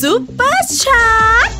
ซุปเปอร์ชาร์ต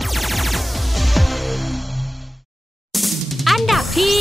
อันดับที่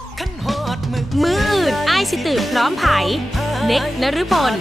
10 มืออื่นอ้ายสิตื่นพร้อมไผ เน็คนฤพล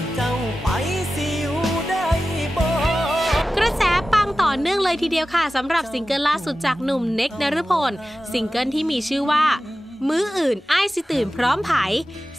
กระแสปังต่อเนื่องเลยทีเดียวค่ะสำหรับซิงเกิลล่าสุดจากหนุ่มเน็คนฤพลซิงเกิลที่มีชื่อว่า มื้ออื่นอ้ายสิตื่นพร้อมไผ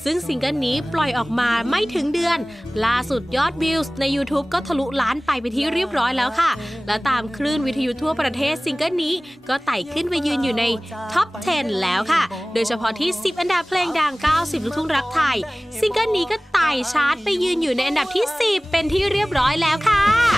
ซึ่งซิงเกิลนี้ปล่อยออกมาไม่ถึงเดือน ล่าสุดยอด views ใน YouTube ก็ทะลุล้านไปเป็นที่เรียบร้อยแล้วค่ะ และตามคลื่นวิทยุทั่วประเทศซิงเกิลนี้ก็ไต่ขึ้นไปยืนอยู่ใน top 10 แล้วค่ะ โดยเฉพาะที่ 10 อันดับเพลงดัง 90 ลูกทุ่งรักไทย ซิงเกิลนี้ก็ไต่ชาร์ตไปยืนอยู่ในอันดับที่ 10 เป็นที่เรียบร้อยแล้วค่ะ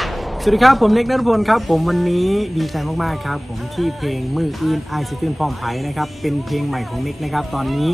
สวัสดีครับ ผมเน็คนฤพลครับ ผมวันนี้ดีใจมากๆครับ ผมที่เพลงมื้ออื่นอ้ายสิตื่นพร้อมไผนะครับ เป็นเพลงใหม่ของเน็คนะครับ ตอนนี้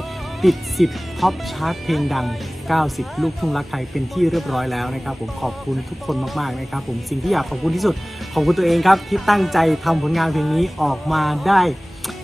ติด 10ท็อปชาร์ตเพลงดัง 90 ลูกทุ่งรักไทยเป็นที่เรียบร้อยแล้วนะครับ ผมขอบคุณทุกคนมากๆนะครับ ผมสิ่งที่อยากขอบคุณที่สุด ขอบคุณตัวเองครับ ที่ตั้งใจทำผลงานเพลงนี้ออกมาได้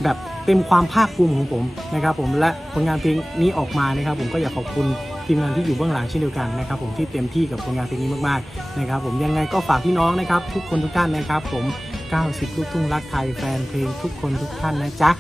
แบบเต็มความภาคภูมิของผมนะครับ ผมและผลงานเพลงนี้ออกมานะครับ ผมก็อยากขอบคุณ ทีมงานที่อยู่เบื้องหลังเช่นเดียวกันนะครับผมที่เต็มที่กับผลงานเพลงนี้มากๆนะครับผมยังไงก็ฝากพี่น้องนะครับทุกคนทุกท่านนะครับผม 90 ลูกทุ่งรักไทยแฟนเพลงทุกคนทุกท่านนะจ๊ะ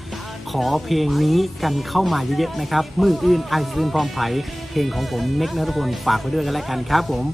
ขอเพลงนี้กันเข้ามาเยอะๆนะครับมืออื่นไอซ์อื่นพร้อมไผ่เพลงของผมเน็กนรพลฝากไว้ด้วยกันแล้วกันครับผม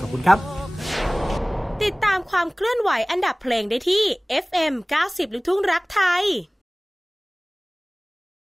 ขอบคุณครับ ติดตามความเคลื่อนไหวอันดับเพลงได้ที่ FM 90 ลูกทุ่งรักไทย